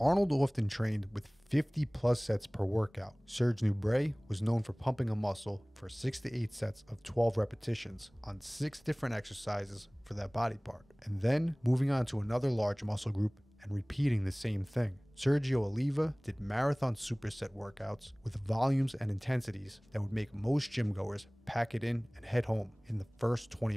Arnold often trained with 50 plus sets per workout. Serge Nubret was known for pumping a muscle for 6 to 8 sets of 12 repetitions on 6 different exercises for that body part, and then moving on to another large muscle group and repeating the same thing. Sergio Oliva did marathon superset workouts with volumes and intensities that would make most gym goers pack it in and head home in the first 20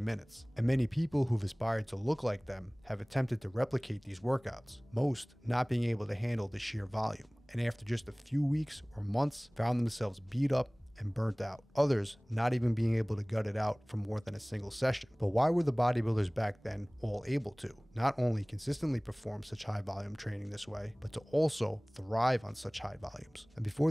minutes. And many people who've aspired to look like them have attempted to replicate these workouts, most not being able to handle the sheer volume. And after just a few weeks or months, found themselves beat up and burnt out. Others not even being able to gut it out for more than a single session. But why were the bodybuilders back then all able to? Not only consistently perform such high volume training this way, but to also thrive on such high volumes. And before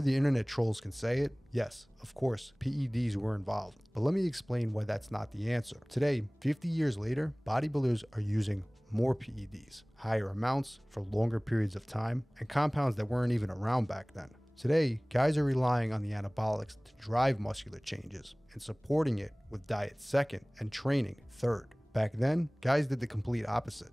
the internet trolls can say it, yes, of course, PEDs were involved. But let me explain why that's not the answer. Today, 50 years later, bodybuilders are using more PEDs, higher amounts for longer periods of time, and compounds that weren't even around back then. Today, guys are relying on the anabolics to drive muscular changes and supporting it with diet second and training third. Back then, guys did the complete opposite.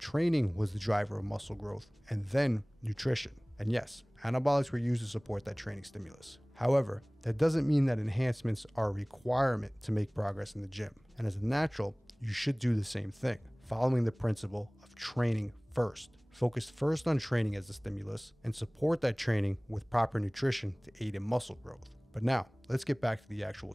Training was the driver of muscle growth and then nutrition. And yes, anabolics were used to support that training stimulus. However, that doesn't mean that enhancements are a requirement to make progress in the gym. And as a natural, you should do the same thing, following the principle of training first. Focus first on training as a stimulus and support that training with proper nutrition to aid in muscle growth. But now, let's get back to the actual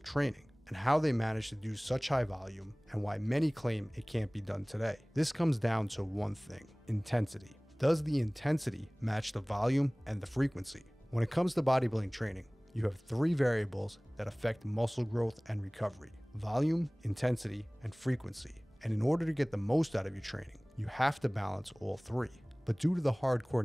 training and how they manage to do such high volume and why many claim it can't be done today. This comes down to one thing intensity. Does the intensity match the volume and the frequency? When it comes to bodybuilding training, you have three variables that affect muscle growth and recovery volume, intensity, and frequency. And in order to get the most out of your training, you have to balance all three. But due to the hardcore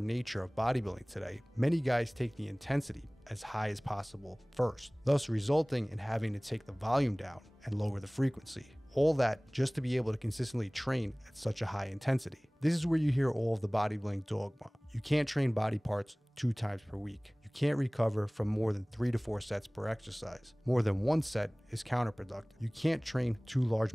nature of bodybuilding today, many guys take the intensity as high as possible first, thus resulting in having to take the volume down and lower the frequency. All that just to be able to consistently train at such a high intensity. This is where you hear all of the bodybuilding dogma. You can't train body parts two times per week. You can't recover from more than three to four sets per exercise. More than one set is counterproductive. You can't train two large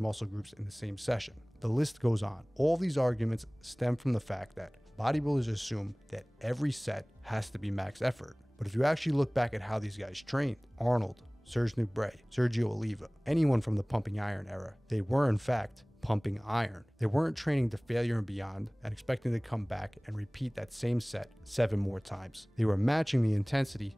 muscle groups in the same session. The list goes on. All these arguments stem from the fact that bodybuilders assume that every set has to be max effort. But if you actually look back at how these guys trained, Arnold, Serge Nubret, Sergio Oliva, anyone from the pumping iron era, they were in fact pumping iron. They weren't training to failure and beyond and expecting to come back and repeat that same set seven more times. They were matching the intensity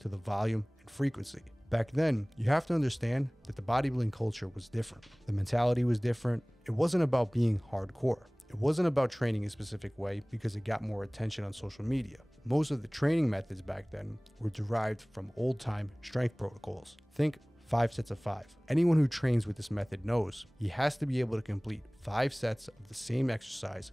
to the volume and frequency. Back then, you have to understand that the bodybuilding culture was different. The mentality was different. It wasn't about being hardcore. It wasn't about training a specific way because it got more attention on social media. Most of the training methods back then were derived from old time strength protocols. Think five sets of five. Anyone who trains with this method knows he has to be able to complete five sets of the same exercise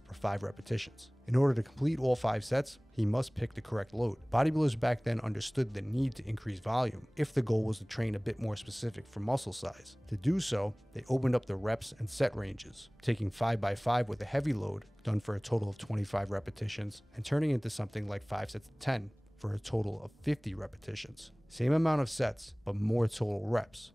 for five repetitions. In order to complete all five sets, he must pick the correct load. Bodybuilders back then understood the need to increase volume if the goal was to train a bit more specific for muscle size. To do so, they opened up the reps and set ranges, taking 5x5 with a heavy load done for a total of 25 repetitions and turning into something like 5 sets of 10 for a total of 50 repetitions. Same amount of sets, but more total reps.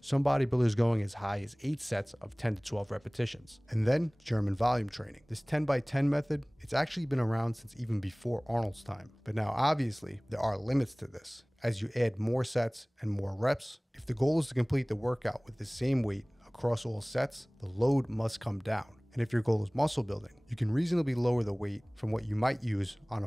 Some bodybuilders going as high as 8 sets of 10 to 12 repetitions. And then German volume training. This 10 by 10 method, it's actually been around since even before Arnold's time. But now obviously there are limits to this. As you add more sets and more reps, if the goal is to complete the workout with the same weight across all sets, the load must come down. And if your goal is muscle building, you can reasonably lower the weight from what you might use on a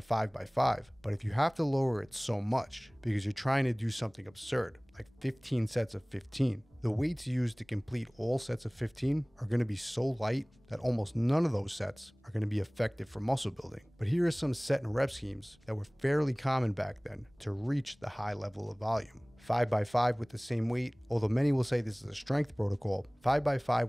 5x5. But if you have to lower it so much because you're trying to do something absurd, like 15 sets of 15, the weights used to complete all sets of 15 are going to be so light that almost none of those sets are going to be effective for muscle building. But here are some set and rep schemes that were fairly common back then to reach the high level of volume. 5x5 with the same weight, although many will say this is a strength protocol, 5x5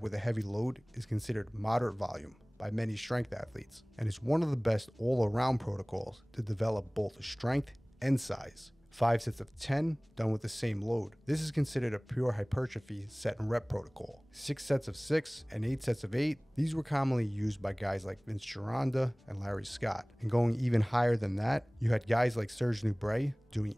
with a heavy load is considered moderate volume by many strength athletes and is one of the best all around protocols to develop both strength and size. Five sets of 10 done with the same load. This is considered a pure hypertrophy set and rep protocol. Six sets of six and eight sets of eight, these were commonly used by guys like Vince Gironda and Larry Scott. And going even higher than that, you had guys like Serge Nubret doing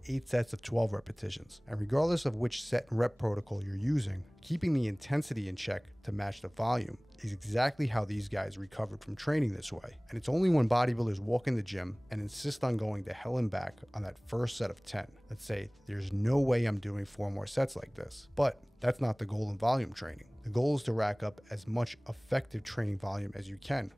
eight sets of 12 repetitions. And regardless of which set and rep protocol you're using, keeping the intensity in check to match the volume is exactly how these guys recovered from training this way. And it's only when bodybuilders walk in the gym and insist on going to hell and back on that first set of 10 that say, there's no way I'm doing four more sets like this. But that's not the goal in volume training. The goal is to rack up as much effective training volume as you can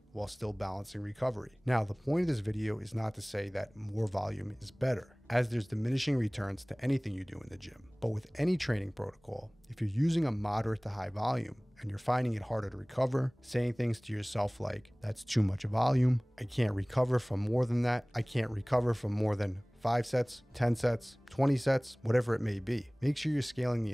while still balancing recovery. Now, the point of this video is not to say that more volume is better, as there's diminishing returns to anything you do in the gym. But with any training protocol, if you're using a moderate to high volume and you're finding it harder to recover, saying things to yourself like, that's too much volume, I can't recover from more than that, I can't recover from more than five sets, 10 sets, 20 sets, whatever it may be. Make sure you're scaling the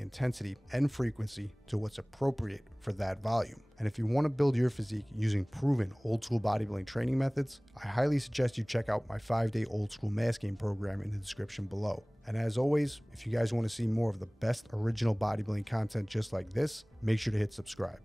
intensity and frequency to what's appropriate for that volume. And if you want to build your physique using proven old school bodybuilding training methods, I highly suggest you check out my five day old school mass gain program in the description below. And as always, if you guys want to see more of the best original bodybuilding content just like this, make sure to hit subscribe.